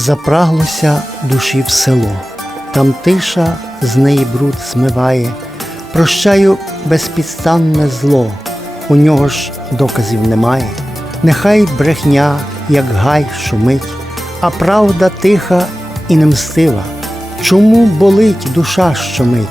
Запраглося душі в село, там тиша з неї бруд змиває, прощаю безпідстанне зло, у нього ж доказів немає. Нехай брехня, як гай, шумить, а правда тиха і немстива. Чому болить душа щомить,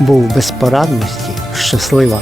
бо в безпорадності щаслива.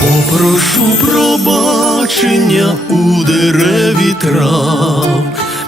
Попрошу пробачення у дереві трав,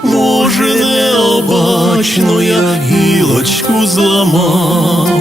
може, необачно я гілочку зламав,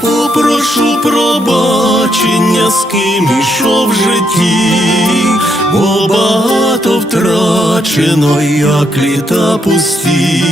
попрошу пробачення, з ким ішов в житті, бо багато втрачено, як літа пусті,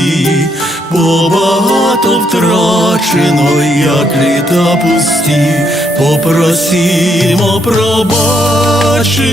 бо багато втрачено, як літа пусті, попросімо пробачення,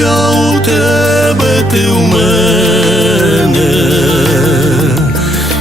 я у тебе, ти в мене,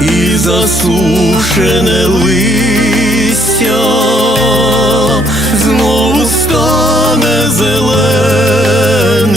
і засушене листя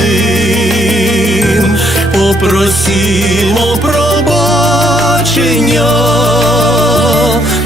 зеленим, попросімо пробачення,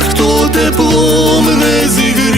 хто теплом не зігрітий,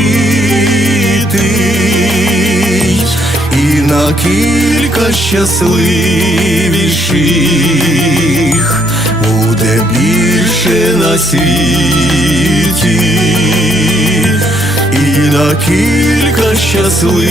і на кілька щасливіших буде більше на світі, і на кілька щасливіших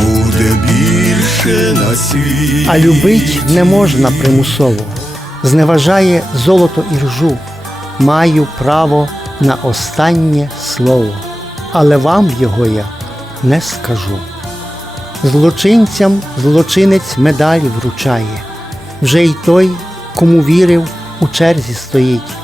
буде більше на світі. А любить не можна примусово, зневажає золото і ржу. Маю право на останнє слово, але вам його я не скажу. Злочинцям злочинець медалі вручає, вже й той, кому вірив, у черзі стоїть.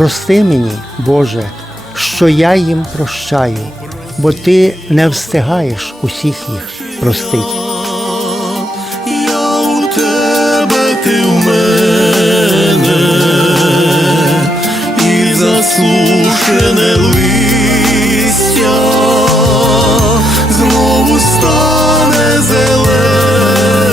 Прости мені, Боже, що я їм прощаю, бо ти не встигаєш усіх їх простить.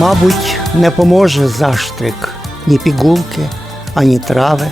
Мабуть, не поможе заштрик ні пігулки, ані трави,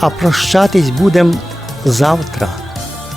а прощатись будем завтра.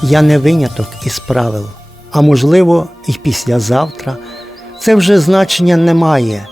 Я не виняток із правил, а можливо, і післязавтра. Це вже значення не має.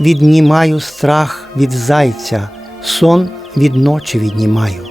Віднімаю страх від зайця, сон від ночі віднімаю.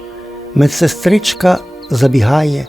Медсестричка забігає,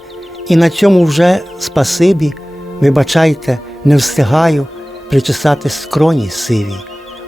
і на цьому вже спасибі, вибачайте, не встигаю причесати скроні сиві.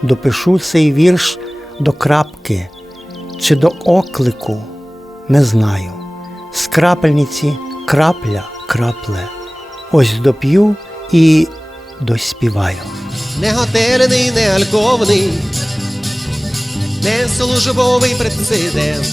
Допишу цей вірш до крапки чи до оклику, не знаю. З крапельниці крапля крапле. Ось доп'ю і доспіваю. не готельний, не альковний, не службовий прецедент.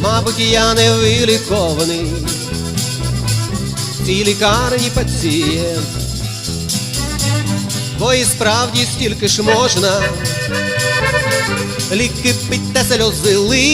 Мабуть, я не вилікований, цій лікарні пацієнт, бо і справді стільки ж можна ліки пить та сльози лити,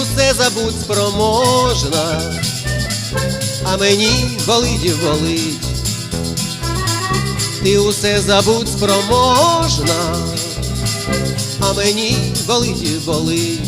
усе забудь спроможна а мені болить і болить. Ти усе забудь спроможна, а мені болить і болить.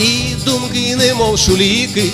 І думки немов шуліки,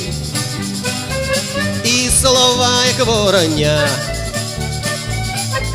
і слова, як вороння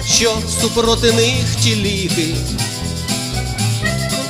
що супроти них ті ліки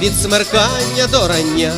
від смеркання до рання.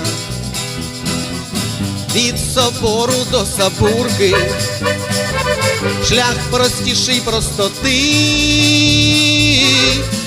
від собору до сабурки, шлях простіший простоти,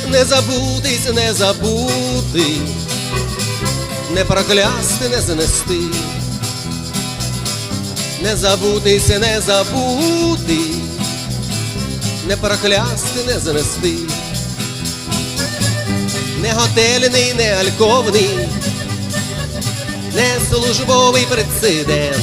не забутись, не забути, не проклясти, не знести, не забутись, не забути, не проклясти, не знести, не готельний, не альковний. Не службовий прецедент.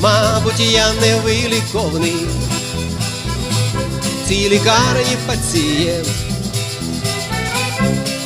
Мабуть, я не виліковний, цій лікарні пацієнт.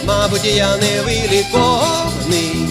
Мабуть, я не виліковний,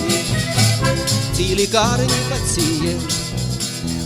в цій лікарні пацієнт.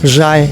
Жаль,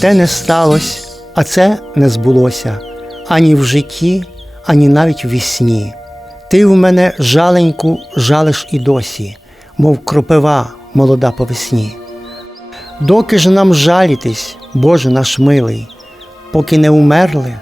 те не сталося, а це не збулося ані в житті, ані навіть в вісні. Ти в мене жаленьку жалиш і досі, мов кропива молода по весні. Доки ж нам жалітись, Боже наш милий, поки не умерли,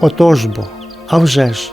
отож бо, а вже ж,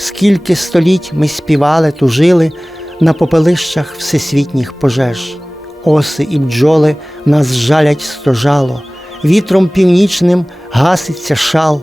скільки століть ми співали, тужили на попелищах всесвітніх пожеж. Оси і бджоли нас жалять стожало, вітром північним гаситься шал,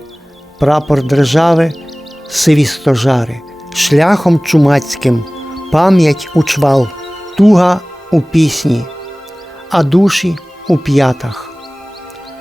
прапор держави, сиві стожари, шляхом чумацьким, пам'ять у чвал, туга у пісні, а душі у п'ятах.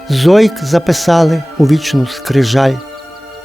Зойк записали у вічну скрижаль,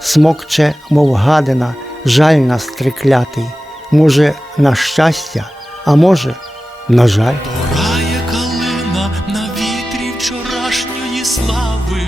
смокче, мов гадина, жаль нас триклятий, може, на щастя, а може, на жаль. Рає калина на вітрі вчорашньої слави,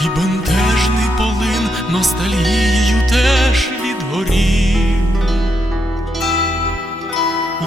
і бентежний полин ностальгією теж відгорів.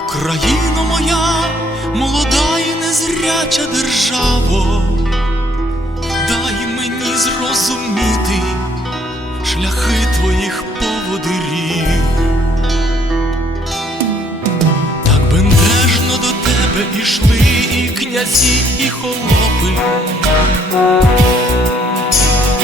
Україно моя, молода і незряча державо, дай мені зрозуміти шляхи твоїх поводирів. Так бентежно до тебе ішли і князі, і холопи,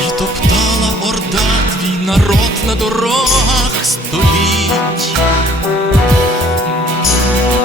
і топтала орда твій народ на дорогах століть.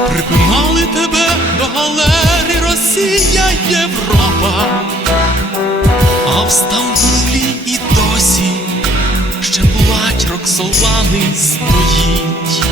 Припинали тебе до галери Росія, Європа, а в Роксолани стоїть.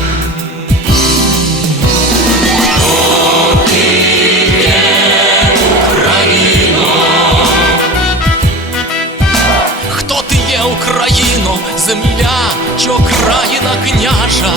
Хто ти є, Україно, земля чи окраїна княжа?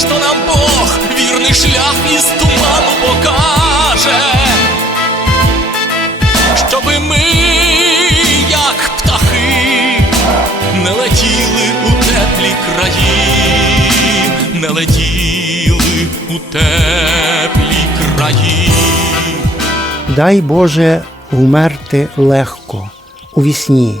Дай Боже вмерти легко у вісні,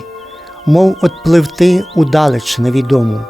мов отпливти удалеч невідому.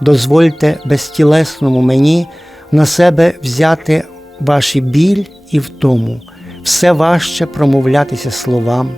Дозвольте безтілесному мені на себе взяти ваші біль і втому, все важче промовлятися словам,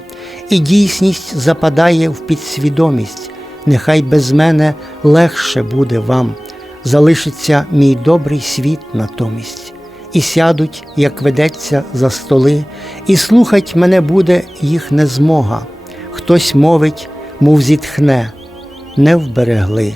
і дійсність западає в підсвідомість. Нехай без мене легше буде вам, залишиться мій добрий світ натомість і сядуть, як ведеться, за столи, і слухать мене буде їх незмога. Хтось мовить, мов зітхне, не вберегли,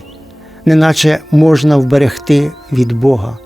неначе можна вберегти від Бога.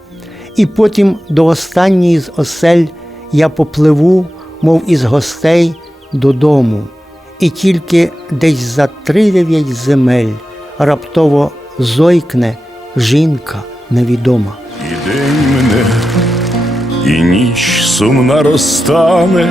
І потім до останньої з осель я попливу, мов із гостей додому, і тільки десь за тридев'ять земель раптово зойкне жінка невідома. І день мене, і ніч сумна розтане,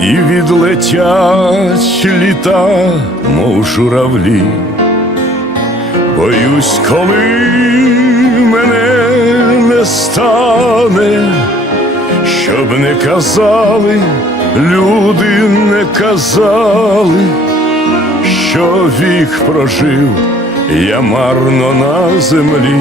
і відлетять літа, мов журавлі. Боюсь, коли мене не стане, щоб не казали люди не казали, що вік прожив я марно на землі,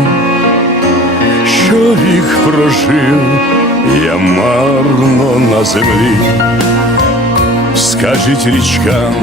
що вік прожив я марно на землі. Скажіть річкам,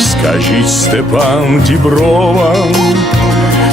скажіть степам дібровам,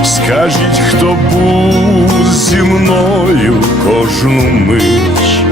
скажіть, хто був зі мною кожну мить,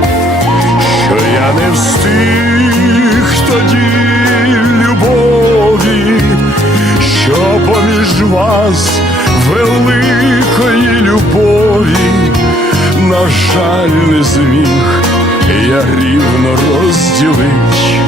що я не встиг тоді любові, що поміж вас великої любові, на жаль, не зміг я рівно розділить.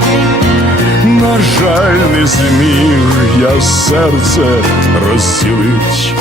На жаль, не зміг я серце розділить.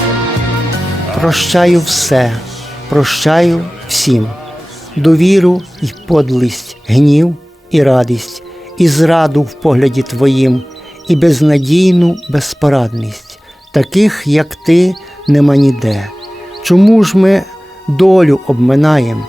Прощаю все, прощаю всім, довіру і подлість, гнів і радість, і зраду в погляді твоїм, і безнадійну безпорадність. Таких, як ти, нема ніде. Чому ж ми долю обминаєм,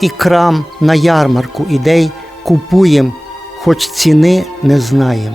і крам на ярмарку ідей купуєм, хоч ціни не знаєм,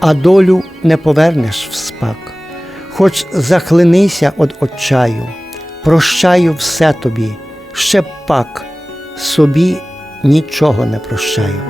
а долю не повернеш в спак хоч захлинися од отчаю, прощаю все тобі, ще пак собі нічого не прощаю.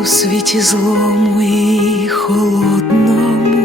у світі злому і холодному,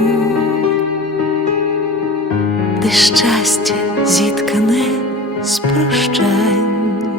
де щастя зіткане з прощань.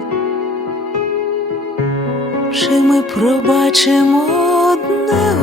Чи ми пробачимо одне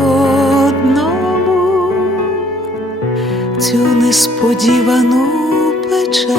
одному цю несподівану печаль?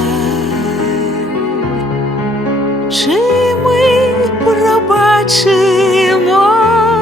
Чи ми пробачимо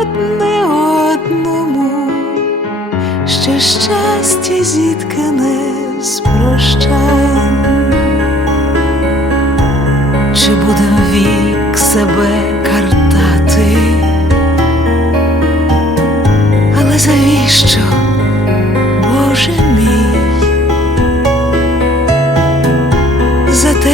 одне одному, що щастя зіткане Чи будем вік себе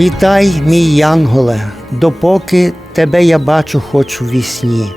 Літай, мій янголе, допоки тебе я бачу хоч у вісні,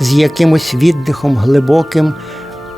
з якимось віддихом глибоким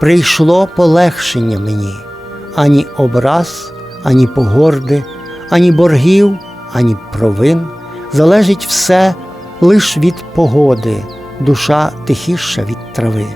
прийшло полегшення мені, ані образ, ані погорди, ані боргів, ані провин. Залежить все лиш від погоди, душа тихіша від трави.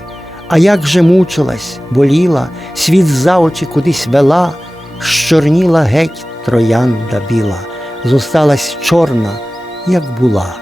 А як же мучилась, боліла, світ за очі кудись вела, щорніла геть троянда біла, зосталась чорна, як була.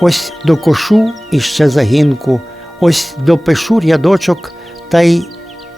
Ось докошу іще загінку, ось допишу рядочок, та й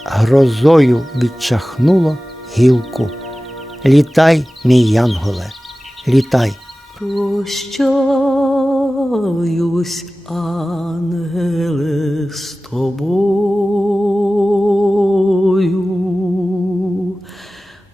грозою відчахнуло гілку. Літай, мій янголе, літай. Прощаюсь, ангеле, з тобою.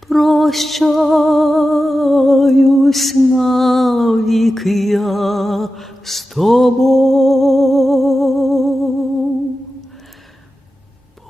Прощаюсь навік я з тобою.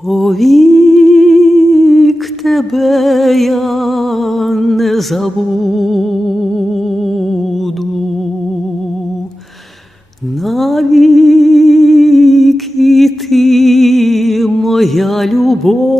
Повік тебе я не забуду, навіки ти моя любов,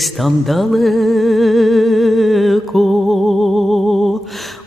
десь там далеко,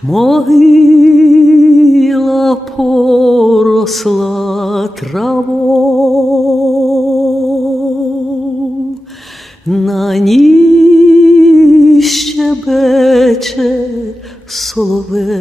могила поросла травою, на ній щебече соловейко,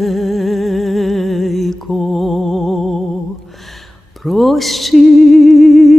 про щиру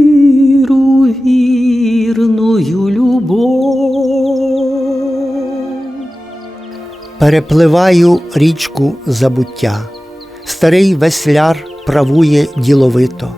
вірною Перепливаю річку забуття. Старий весляр правує діловито,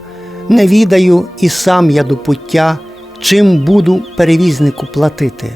Не відаю і сам я до пуття, чим буду перевізнику платити.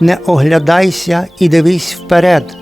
Не оглядайся і дивись вперед.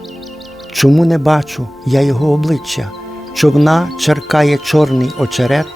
Чому не бачу я його обличчя? Човна черкає чорний очерет,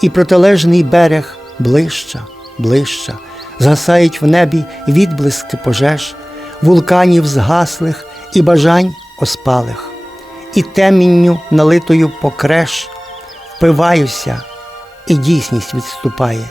і протилежний берег ближча, ближча, згасають в небі відблиски пожеж, вулканів згаслих і бажань оспалих, і темінню налитою покреш, впиваюся, і дійсність відступає,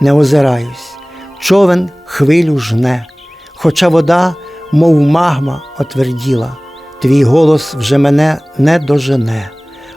не озираюсь, човен хвилю жне, хоча вода, мов магма, отверділа, твій голос вже мене не дожене,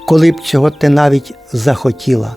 коли б цього ти навіть захотіла.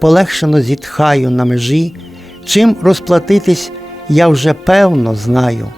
Полегшено зітхаю на межі, чим розплатитись я вже певно знаю,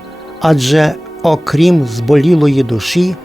адже окрім зболілої душі,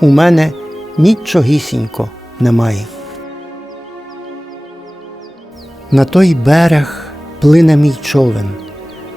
у мене нічогісінько немає. На той берег плине мій човен,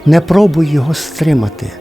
не пробуй його стримати,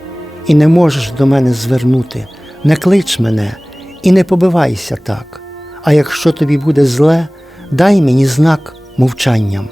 і не можеш до мене звернути, не клич мене і не побивайся так. А якщо тобі буде зле, дай мені знак мовчанням,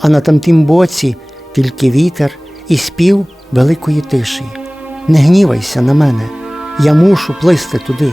а на тамтім боці тільки вітер і спів великої тиші. Не гнівайся на мене, я мушу плисти туди.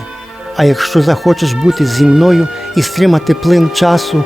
А якщо захочеш бути зі мною і стримати плин часу,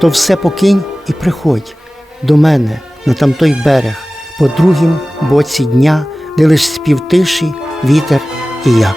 то все покинь і приходь до мене на тамтой берег, по другім боці дня, де лиш співтиші, вітер і я.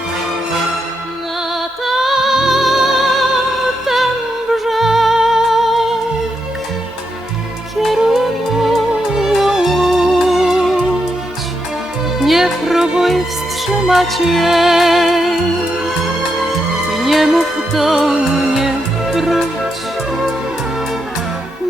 I nie mów do mnie wróć.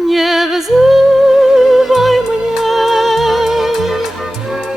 Nie wzywaj mnie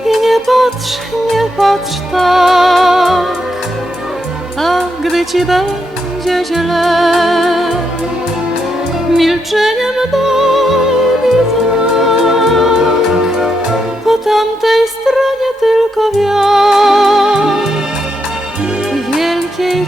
i nie patrz, nie patrz tak. A gdy ci będzie źle, milczeniem daj mi znak. Po tamtej stronie tylko wiatr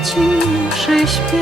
ciszy śpiew.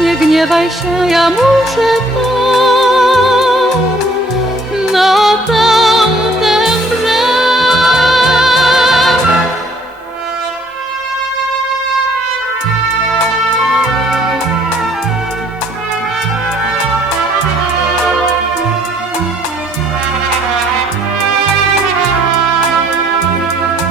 Nie gniewaj się, ja muszę tam,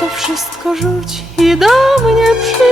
to wszystko rzuć i do mnie przyjdź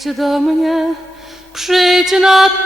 przyjdź do mnie, przyjdź na tamten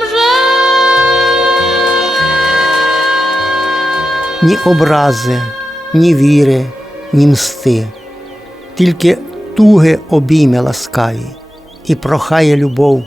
brzeg. ні образи, ні віри, ні мсти, тільки туги обійми ласкаві і прохає любов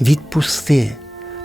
відпусти,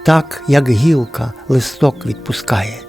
так як гілка листок відпускає,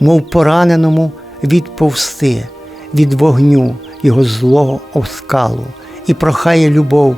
мов пораненому відповсти від вогню його злого оскалу, і прохає любов.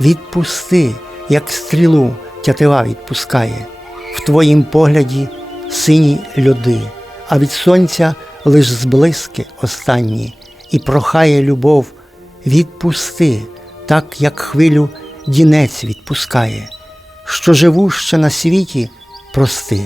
Відпусти, як стрілу тятива відпускає, в твоїм погляді сині льоди, а від сонця лиш зблиски останні, і прохає любов. Відпусти, так як хвилю дінець відпускає, що живу ще на світі прости,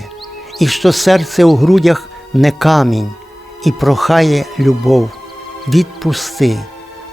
і що серце у грудях не камінь, і прохає любов. Відпусти,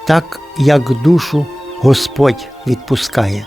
так як душу Господь відпускає.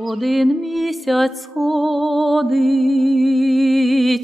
Один місяць сходить,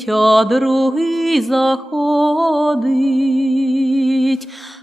а другий заходить.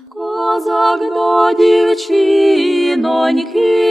Коза козак до дівчиноньки,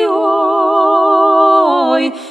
ой,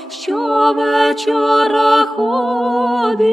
що вечора ходить,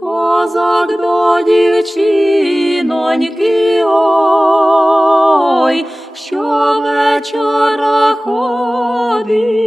козак до дівчиноньки, ой, що вечора ходить.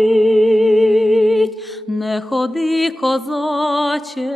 Не ходи, козаче,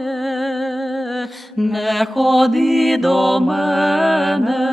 не ходи до мене,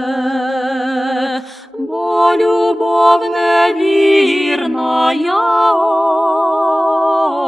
бо любов невірна я,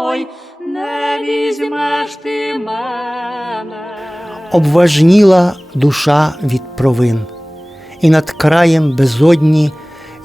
ой, не візьмеш ти мене. Обважніла душа від провин, і над краєм безодні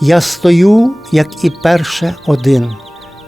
я стою, як і перше один,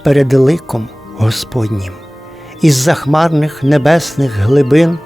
перед ликом Господнім. Із захмарних небесних глибин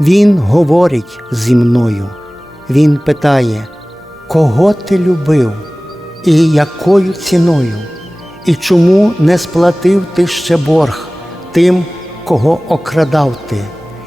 Він говорить зі мною, Він питає, кого ти любив, і якою ціною, і чому не сплатив ти ще борг тим, кого окрадав ти,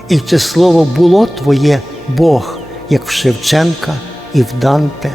і чи слово було твоє Бог, як в Шевченка і в Данте,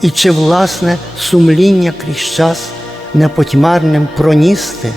і чи власне сумління крізь час непотьмарним проністи?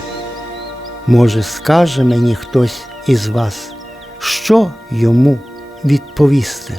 Може, скаже мені хтось із вас, що йому відповісти?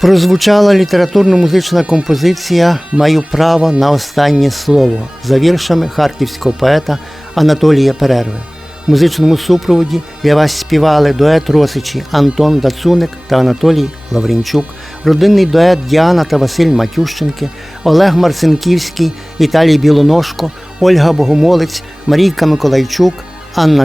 Прозвучала літературно-музична композиція Маю право на останнє слово за віршами харківського поета Анатолія Перерви. Музичному супроводі для вас співали дует Росичі Антон Дацуник та Анатолій Лаврінчук, родинний дует Діана та Василь Матющенки, Олег Марцинківський, Віталій Білоножко, Ольга Богомолець, Марійка Миколайчук, Анна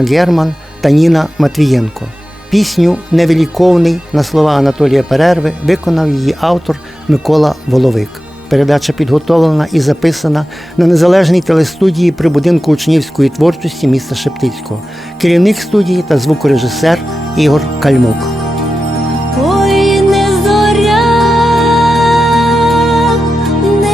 Герман та Ніна Матвієнко. Пісню Невеликовний на слова Анатолія Перерви виконав її автор Микола Воловик. Передача підготовлена і записана на незалежній телестудії при будинку учнівської творчості міста Шептицького. Керівник студії та звукорежисер Ігор Кальмук.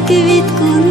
шов, кранок